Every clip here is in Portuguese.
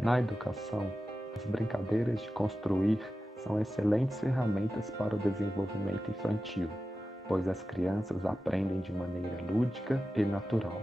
Na educação, as brincadeiras de construir são excelentes ferramentas para o desenvolvimento infantil, pois as crianças aprendem de maneira lúdica e natural.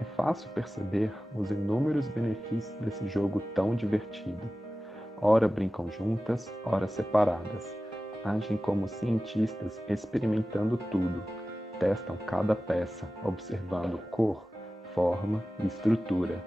É fácil perceber os inúmeros benefícios desse jogo tão divertido. Ora brincam juntas, ora separadas. Agem como cientistas experimentando tudo. Testam cada peça, observando cor, forma e estrutura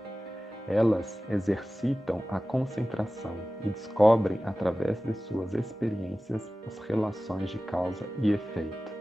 elas exercitam a concentração e descobrem, através de suas experiências, as relações de causa e efeito.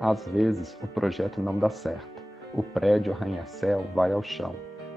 Às vezes, o projeto não dá certo. O prédio arranha-céu vai ao chão.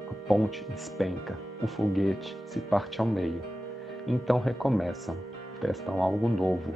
A ponte despenca. O foguete se parte ao meio. Então recomeçam, testam algo novo,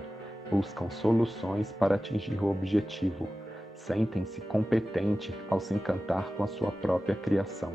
buscam soluções para atingir o objetivo. Sentem-se competente ao se encantar com a sua própria criação.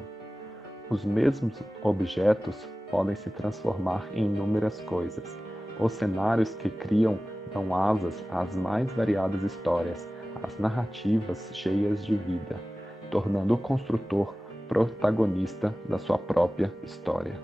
Os mesmos objetos podem se transformar em inúmeras coisas. Os cenários que criam dão asas às mais variadas histórias, às narrativas cheias de vida, tornando o construtor protagonista da sua própria história.